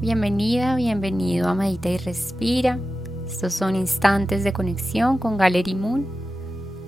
Bienvenida, bienvenido a Medita y Respira. Estos son instantes de conexión con Gallery Moon,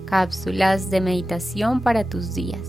cápsulas de meditación para tus días.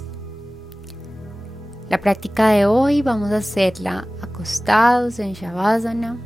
La práctica de hoy vamos a hacerla acostados en Shavasana,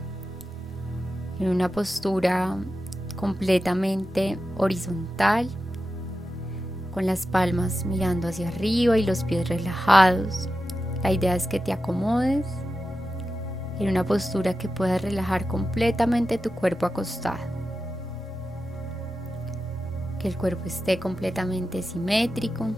en una postura completamente horizontal, con las palmas mirando hacia arriba y los pies relajados. La idea es que te acomodes en una postura que pueda relajar completamente tu cuerpo acostado. Que el cuerpo esté completamente simétrico.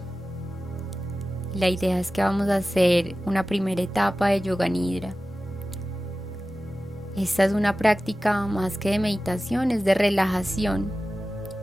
La idea es que vamos a hacer una primera etapa de yoga nidra. Esta es una práctica más que de meditación, es de relajación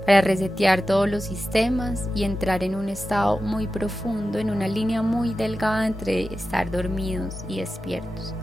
para resetear todos los sistemas y entrar en un estado muy profundo, en una línea muy delgada entre estar dormidos y despiertos.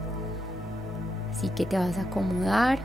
Así que te vas a acomodar.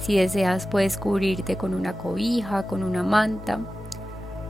Si deseas puedes cubrirte con una cobija, con una manta,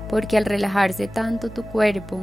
porque al relajarse tanto tu cuerpo,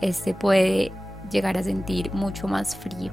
este puede llegar a sentir mucho más frío.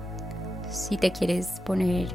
Si te quieres poner,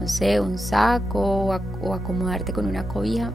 no sé, un saco o, acomodarte con una cobija,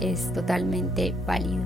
es totalmente válido.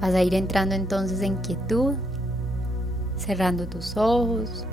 Vas a ir entrando entonces en quietud, cerrando tus ojos,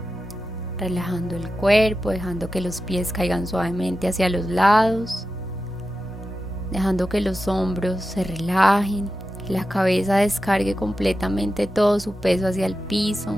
relajando el cuerpo, dejando que los pies caigan suavemente hacia los lados, dejando que los hombros se relajen, la cabeza descargue completamente todo su peso hacia el piso,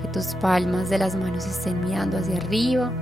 que tus palmas de las manos estén mirando hacia arriba.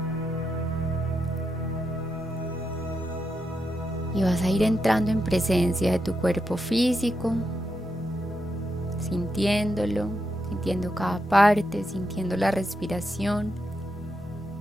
Y vas a ir entrando en presencia de tu cuerpo físico, sintiéndolo, sintiendo cada parte, sintiendo la respiración,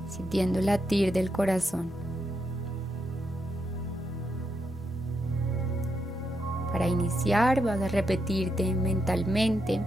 sintiendo el latir del corazón. Para iniciar vas a repetirte mentalmente,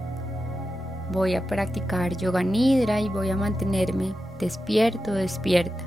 voy a practicar yoga nidra y voy a mantenerme despierto, despierta.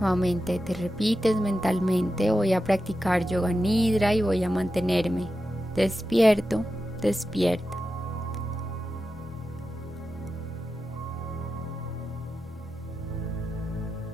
Nuevamente te repites mentalmente, voy a practicar yoga nidra y voy a mantenerme despierto, despierta.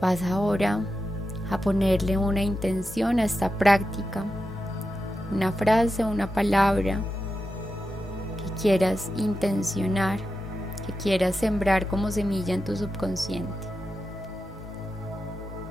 Vas ahora a ponerle una intención a esta práctica, una frase, una palabra que quieras intencionar, que quieras sembrar como semilla en tu subconsciente.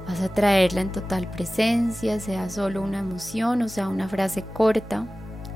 Vas a traerla en total presencia, sea solo una emoción o sea una frase corta.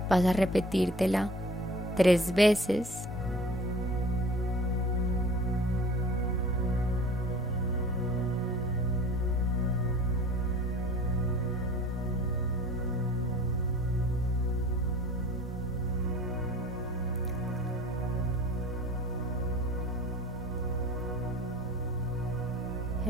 Vas a repetírtela tres veces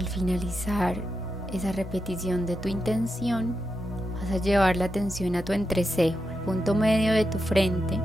Al finalizar esa repetición de tu intención, vas a llevar la atención a tu entrecejo, el punto medio de tu frente.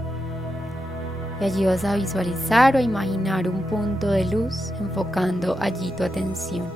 Y allí vas a visualizar o imaginar un punto de luz enfocando allí tu atención.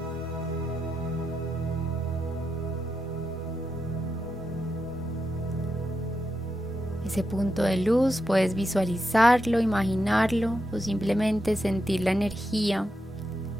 Ese punto de luz puedes visualizarlo, imaginarlo o simplemente sentir la energía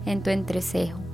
en tu entrecejo.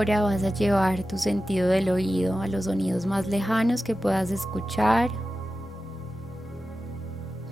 Ahora vas a llevar tu sentido del oído a los sonidos más lejanos que puedas escuchar,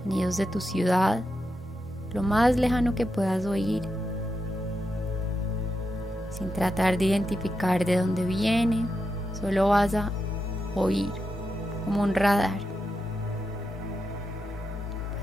sonidos de tu ciudad, lo más lejano que puedas oír, sin tratar de identificar de dónde viene, solo vas a oír como un radar.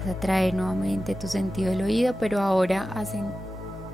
Vas a traer nuevamente tu sentido del oído, pero ahora hacen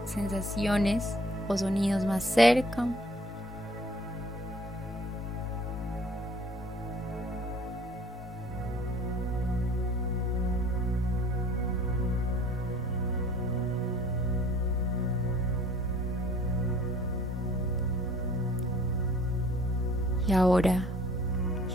sensaciones o sonidos más cerca.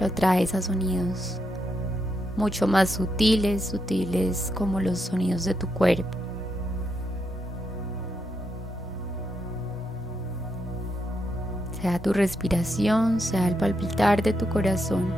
lo traes a sonidos mucho más sutiles, sutiles como los sonidos de tu cuerpo. Sea tu respiración, sea el palpitar de tu corazón.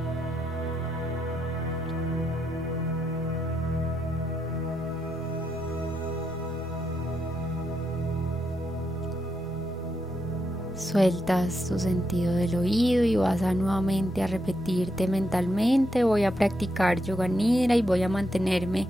Sueltas tu sentido del oído y vas a nuevamente a repetirte mentalmente. Voy a practicar yoga nidra y voy a mantenerme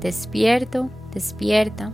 despierto, despierta.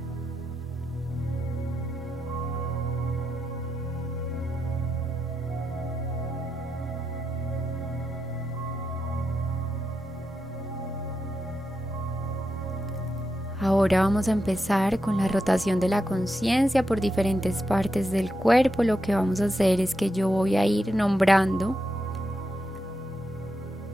Ahora vamos a empezar con la rotación de la conciencia por diferentes partes del cuerpo. Lo que vamos a hacer es que yo voy a ir nombrando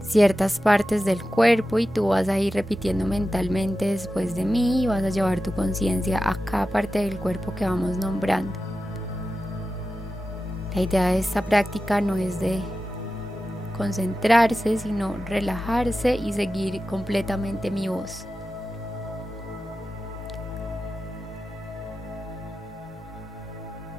ciertas partes del cuerpo y tú vas a ir repitiendo mentalmente después de mí y vas a llevar tu conciencia a cada parte del cuerpo que vamos nombrando. La idea de esta práctica no es de concentrarse, sino relajarse y seguir completamente mi voz.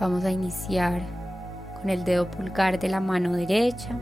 Vamos a iniciar con el dedo pulgar de la mano derecha,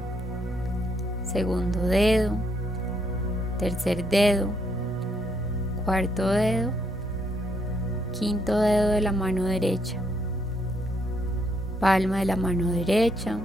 segundo dedo, tercer dedo, cuarto dedo, quinto dedo de la mano derecha, palma de la mano derecha,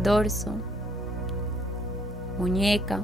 dorso, muñeca,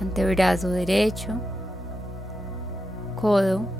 antebrazo derecho, codo,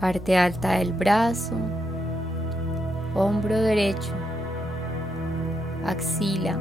parte alta del brazo, hombro derecho, axila,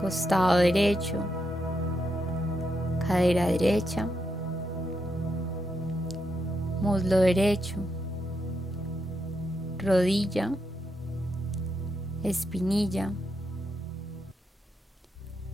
costado derecho, cadera derecha, muslo derecho, rodilla, espinilla,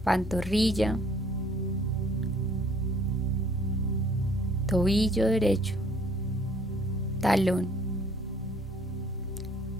pantorrilla, tobillo derecho, talón,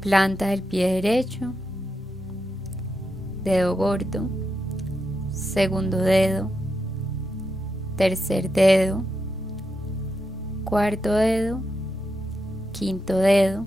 planta del pie derecho, dedo gordo, segundo dedo, tercer dedo, cuarto dedo, quinto dedo,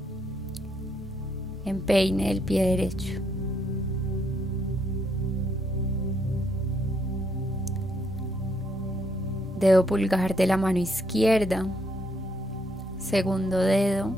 empeine del pie derecho. Dedo pulgar de la mano izquierda, segundo dedo,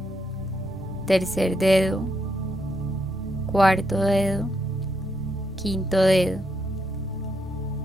tercer dedo, cuarto dedo, quinto dedo,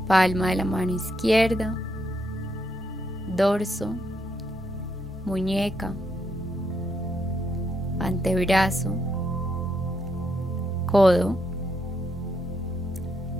palma de la mano izquierda, dorso, muñeca, antebrazo, codo,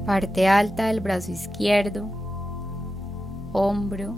parte alta del brazo izquierdo, hombro,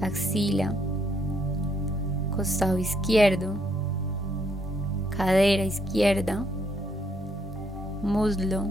axila, costado izquierdo, cadera izquierda, muslo,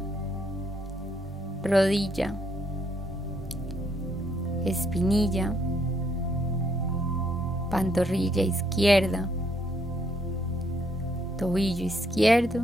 rodilla, espinilla, pantorrilla izquierda, tobillo izquierdo,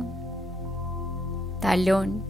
talón,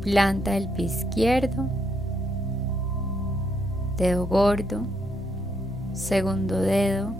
planta del pie izquierdo, dedo gordo, segundo dedo,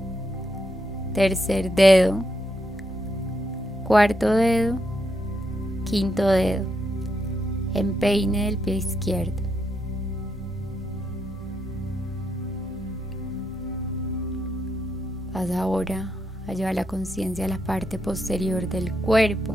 tercer dedo, cuarto dedo, quinto dedo, empeine del pie izquierdo. Vas ahora a llevar la conciencia a la parte posterior del cuerpo,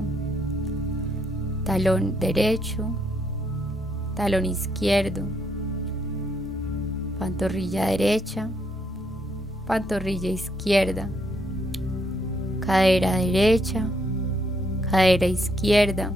talón derecho, talón izquierdo, pantorrilla derecha, pantorrilla izquierda, cadera derecha, cadera izquierda,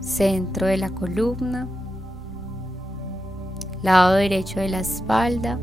centro de la columna, lado derecho de la espalda,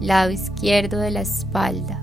lado izquierdo de la espalda,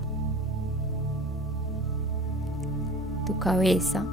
tu cabeza.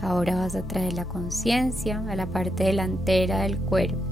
Ahora vas a traer la conciencia a la parte delantera del cuerpo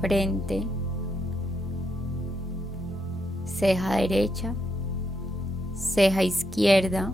frente, ceja derecha, ceja izquierda,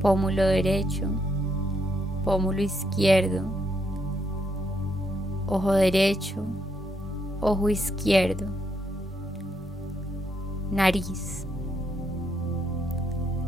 pómulo derecho, pómulo izquierdo, ojo derecho, ojo izquierdo, nariz,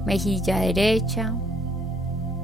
mejilla derecha,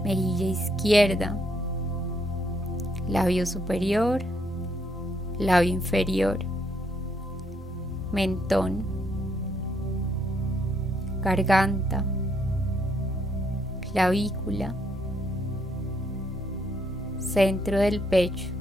mejilla izquierda, labio superior, labio inferior, mentón, garganta, clavícula, centro del pecho,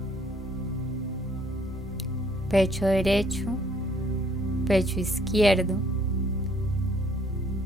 pecho derecho, pecho izquierdo,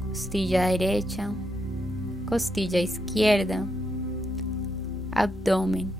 costilla derecha, costilla izquierda, abdomen,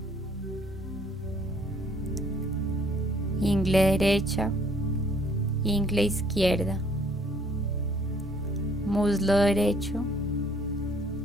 ingle derecha, ingle izquierda, muslo derecho,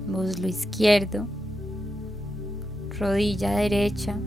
muslo izquierdo, rodilla derecha,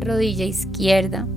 rodilla izquierda,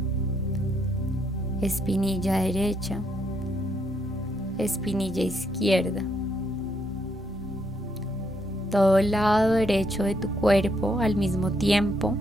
espinilla derecha, espinilla izquierda. Todo el lado derecho de tu cuerpo al mismo tiempo.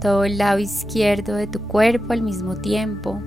Todo el lado izquierdo de tu cuerpo al mismo tiempo.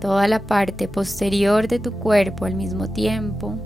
Toda la parte posterior de tu cuerpo al mismo tiempo.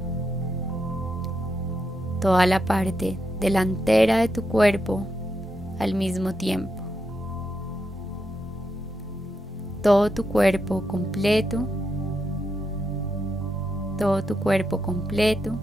Toda la parte delantera de tu cuerpo al mismo tiempo. Todo tu cuerpo completo. Todo tu cuerpo completo.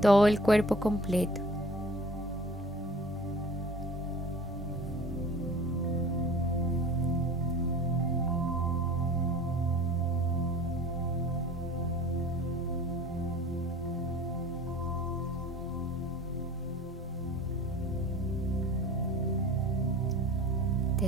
Todo el cuerpo completo.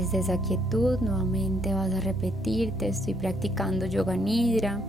Desde esa quietud nuevamente vas a repetirte, estoy practicando yoga nidra,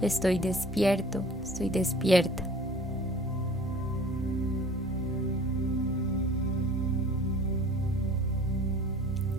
estoy despierto, estoy despierta.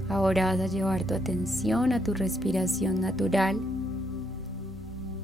Ahora vas a llevar tu atención a tu respiración natural,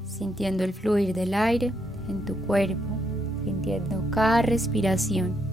sintiendo el fluir del aire en tu cuerpo, sintiendo cada respiración.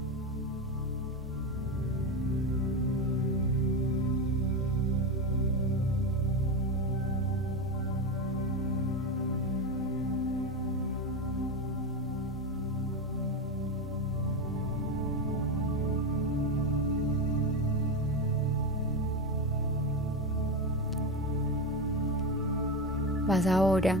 Ahora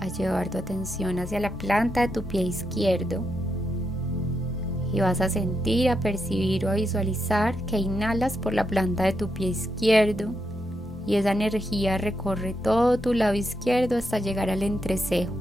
a llevar tu atención hacia la planta de tu pie izquierdo y vas a sentir, a percibir o a visualizar que inhalas por la planta de tu pie izquierdo y esa energía recorre todo tu lado izquierdo hasta llegar al entrecejo.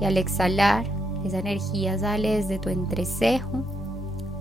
Y al exhalar, esa energía sale desde tu entrecejo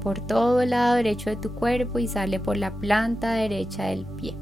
por todo el lado derecho de tu cuerpo y sale por la planta derecha del pie.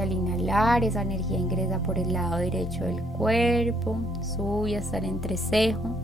Al inhalar, esa energía ingresa por el lado derecho del cuerpo, sube hasta el entrecejo.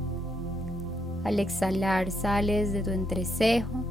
Al exhalar, sales de tu entrecejo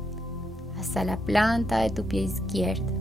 hasta la planta de tu pie izquierdo.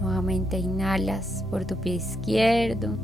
Nuevamente inhalas por tu pie izquierdo.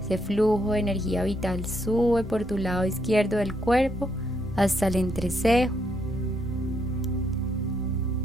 Ese flujo de energía vital sube por tu lado izquierdo del cuerpo hasta el entrecejo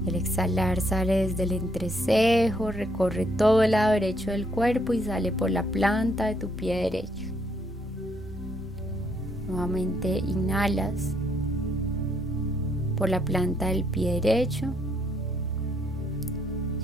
el exhalar sale desde el entrecejo, recorre todo el lado derecho del cuerpo y sale por la planta de tu pie derecho. Nuevamente inhalas por la planta del pie derecho.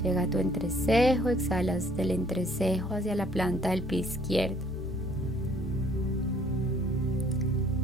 Llega a tu entrecejo, exhalas del entrecejo hacia la planta del pie izquierdo.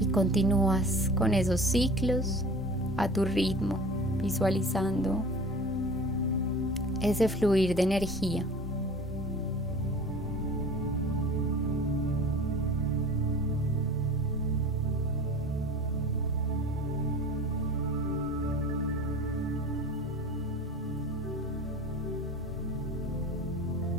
Y continúas con esos ciclos a tu ritmo visualizando ese fluir de energía.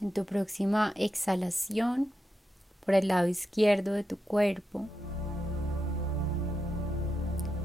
En tu próxima exhalación por el lado izquierdo de tu cuerpo,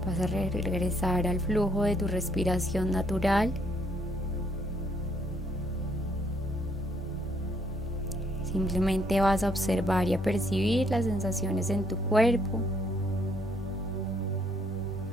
vas a regresar al flujo de tu respiración natural. Simplemente vas a observar y a percibir las sensaciones en tu cuerpo,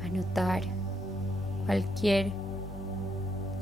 a notar cualquier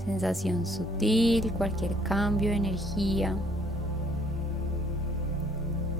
sensación sutil, cualquier cambio de energía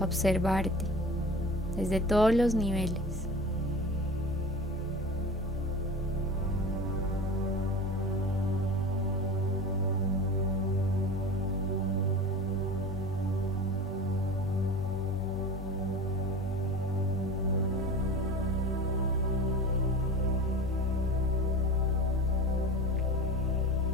observarte desde todos los niveles.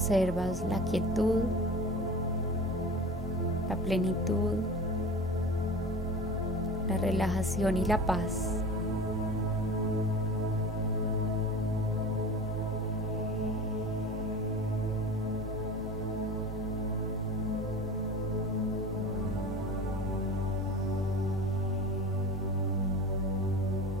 Observas la quietud, la plenitud, la relajación y la paz.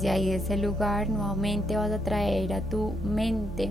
Desde ahí, de ese lugar, nuevamente vas a traer a tu mente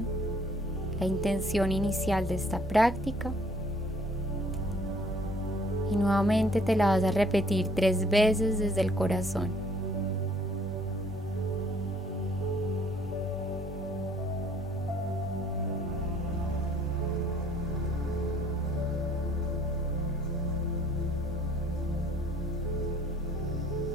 la intención inicial de esta práctica. Y nuevamente te la vas a repetir tres veces desde el corazón.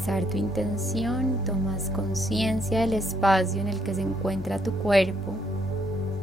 Al finalizar tu intención, tomas conciencia del espacio en el que se encuentra tu cuerpo,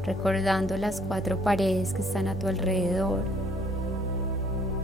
recordando las cuatro paredes que están a tu alrededor,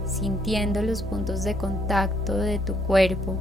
sintiendo los puntos de contacto de tu cuerpo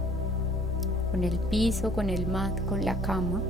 con el piso, con el mat, con la cama.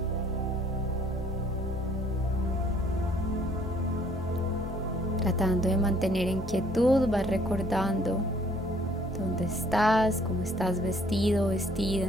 Tratando de mantener en quietud, vas recordando dónde estás, cómo estás vestido, vestida.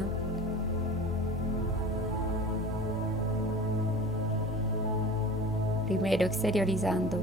Primero exteriorizando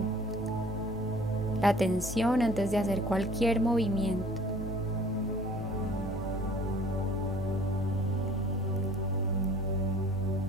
la tensión antes de hacer cualquier movimiento.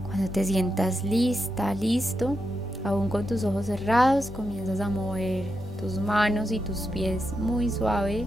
Cuando te sientas lista, listo, aún con tus ojos cerrados, comienzas a mover tus manos y tus pies muy suave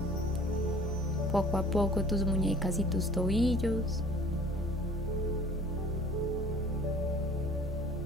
poco a poco tus muñecas y tus tobillos.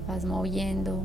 Vas moviendo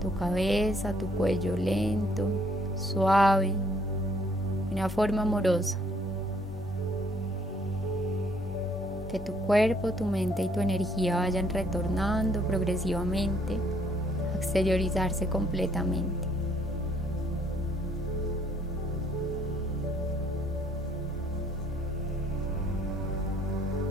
tu cabeza, tu cuello lento, suave, de una forma amorosa. Que tu cuerpo, tu mente y tu energía vayan retornando progresivamente a exteriorizarse completamente.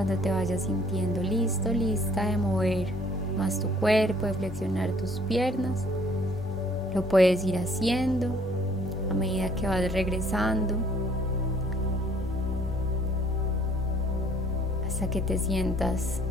Cuando te vayas sintiendo listo, lista de mover más tu cuerpo, de flexionar tus piernas, lo puedes ir haciendo a medida que vas regresando hasta que te sientas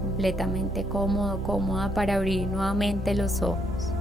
completamente cómodo, cómoda para abrir nuevamente los ojos.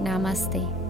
Namaste.